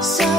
So